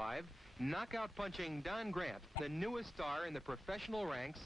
Five, knockout punching Don Grant, the newest star in the professional ranks,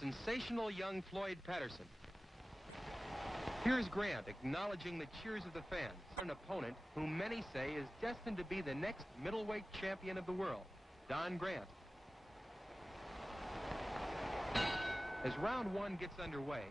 sensational young Floyd Patterson. Here's Grant acknowledging the cheers of the fans, an opponent whom many say is destined to be the next middleweight champion of the world, Don Grant. As round one gets underway,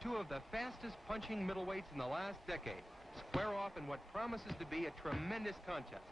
two of the fastest punching middleweights in the last decade square off in what promises to be a tremendous contest.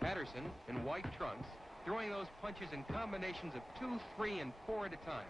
Patterson, in white trunks, throwing those punches in combinations of two, three, and four at a time.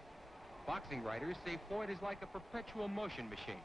Boxing writers say Floyd is like a perpetual motion machine.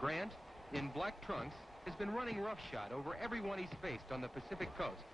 Grant, in black trunks, has been running roughshod over everyone he's faced on the Pacific coast.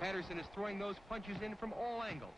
Patterson is throwing those punches in from all angles.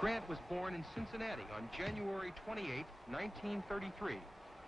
Grant was born in Cincinnati on January 28, 1933.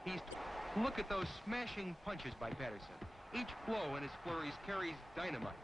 He's look at those smashing punches by Patterson. Each blow in his flurries carries dynamite.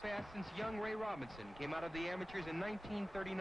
Fast since young Ray Robinson came out of the amateurs in 1939.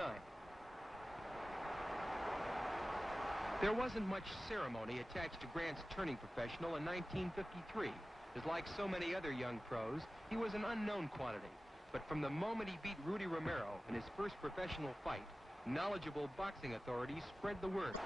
There wasn't much ceremony attached to Grant's turning professional in 1953. As like so many other young pros, he was an unknown quantity. But from the moment he beat Rudy Romero in his first professional fight, knowledgeable boxing authorities spread the word.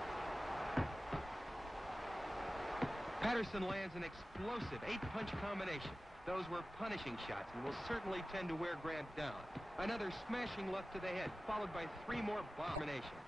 Patterson lands an explosive eight-punch combination. Those were punishing shots and will certainly tend to wear Grant down. Another smashing left to the head, followed by three more combinations.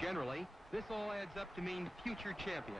Generally, this all adds up to mean future champion.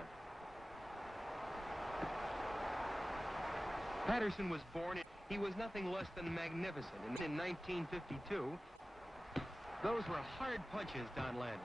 Patterson was born he was nothing less than magnificent. In 1952, those were hard punches Don landed.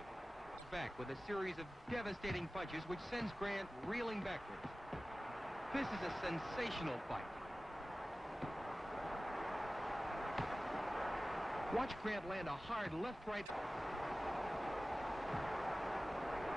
Back with a series of devastating punches which sends Grant reeling backwards. This is a sensational fight. Watch Grant land a hard left-right.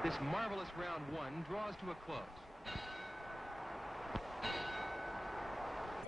This marvelous round one draws to a close.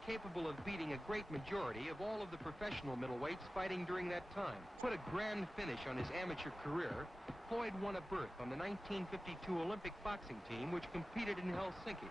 Capable of beating a great majority of all of the professional middleweights fighting during that time. Put a grand finish on his amateur career, Floyd won a berth on the 1952 Olympic boxing team which competed in Helsinki.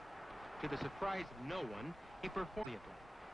To the surprise of no one, he performed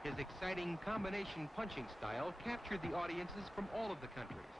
His exciting combination punching style captured the audiences from all of the countries.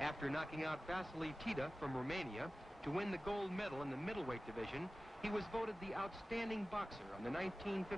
After knocking out Vasily Tita from Romania, to win the gold medal in the middleweight division, he was voted the outstanding boxer on the 1950.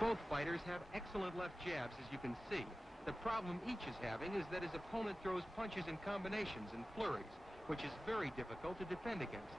Both fighters have excellent left jabs, as you can see. The problem each is having is that his opponent throws punches in combinations and flurries, which is very difficult to defend against.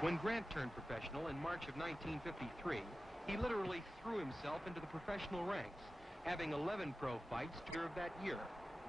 When Grant turned professional in March of 1953, he literally threw himself into the professional ranks having 11 pro fights during that year.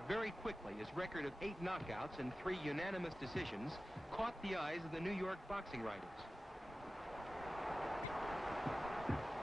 Very quickly, his record of eight knockouts and three unanimous decisions caught the eyes of the New York boxing writers.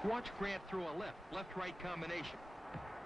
Watch Grant throw a left, left-right combination.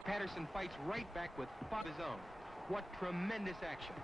Patterson fights right back with five of his own. What tremendous action.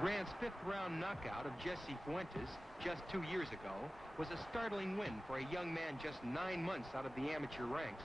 Grant's fifth-round knockout of Jesse Fuentes just two years ago was a startling win for a young man just nine months out of the amateur ranks.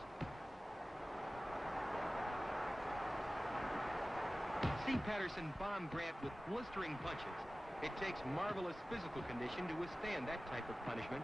See Patterson bomb Grant with blistering punches. It takes marvelous physical condition to withstand that type of punishment.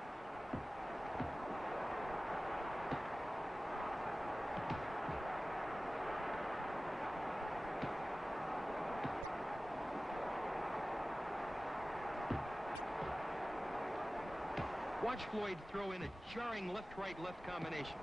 Watch Floyd throw in a jarring left-right-left combination.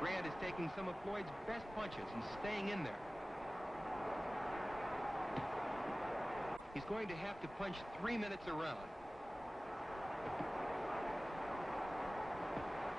Grant is taking some of Floyd's best punches and staying in there. He's going to have to punch three minutes around.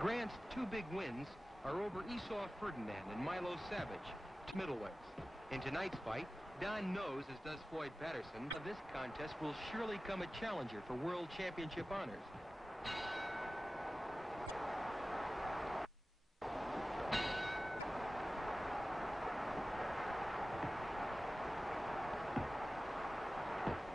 Grant's two big wins are over Esau Ferdinand and Milo Savage, middleweights. In tonight's fight, Don knows, as does Floyd Patterson, that this contest will surely come a challenger for world championship honors.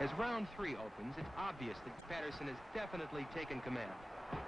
As round three opens, it's obvious that Patterson has definitely taken command.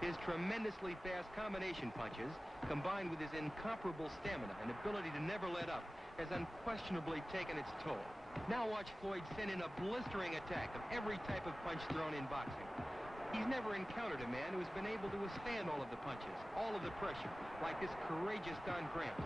His tremendously fast combination punches, combined with his incomparable stamina and ability to never let up, has unquestionably taken its toll. Now watch Floyd send in a blistering attack of every type of punch thrown in boxing. He's never encountered a man who has been able to withstand all of the punches, all of the pressure, like this courageous Don Grant.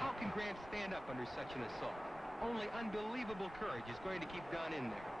How can Grant stand up under such an assault? Only unbelievable courage is going to keep Don in there.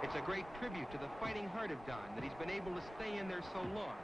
It's a great tribute to the fighting heart of Don that he's been able to stay in there so long.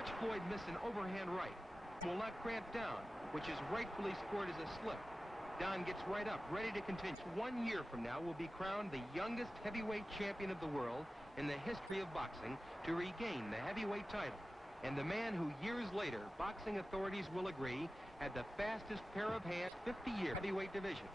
Watch Floyd miss an overhand right. Will knock Grant down, which is rightfully scored as a slip. Don gets right up, ready to continue. One year from now will be crowned the youngest heavyweight champion of the world in the history of boxing to regain the heavyweight title. And the man who years later, boxing authorities will agree, had the fastest pair of hands 50-year heavyweight division.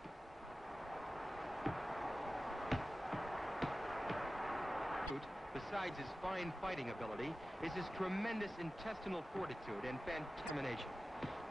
Besides his fine fighting ability, is his tremendous intestinal fortitude and determination.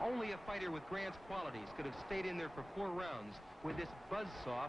Only a fighter with Grant's qualities could have stayed in there for four rounds with this buzzsaw.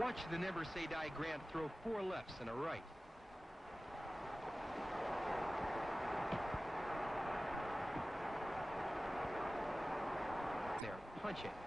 Watch the Never Say Die Grant throw four lefts and a right. There, punching.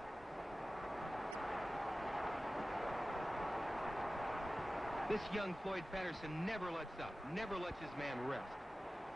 This young Floyd Patterson never lets up, never lets his man rest.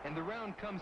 And the round comes...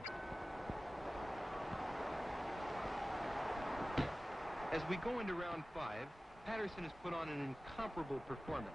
As we go into round five, Patterson has put on an incomparable performance.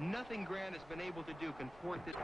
Nothing Grant has been able to do can thwart this.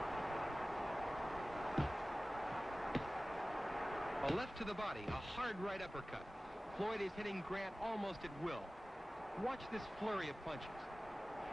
A left to the body, a hard right uppercut. Floyd is hitting Grant almost at will. Watch this flurry of punches.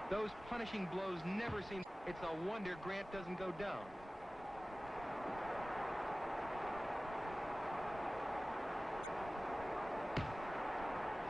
Those punishing blows never seem... It's a wonder Grant doesn't go down.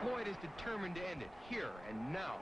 Floyd is determined to end it, here and now.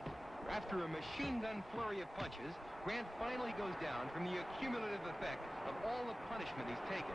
After a machine gun flurry of punches, Grant finally goes down from the accumulative effect of all the punishment he's taken.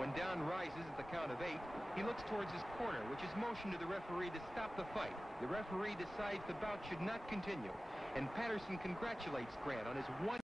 When Don rises at the count of eight, he looks towards his corner, which is motion to the referee to stop the fight. The referee decides the bout should not continue, and Patterson congratulates Grant on his one...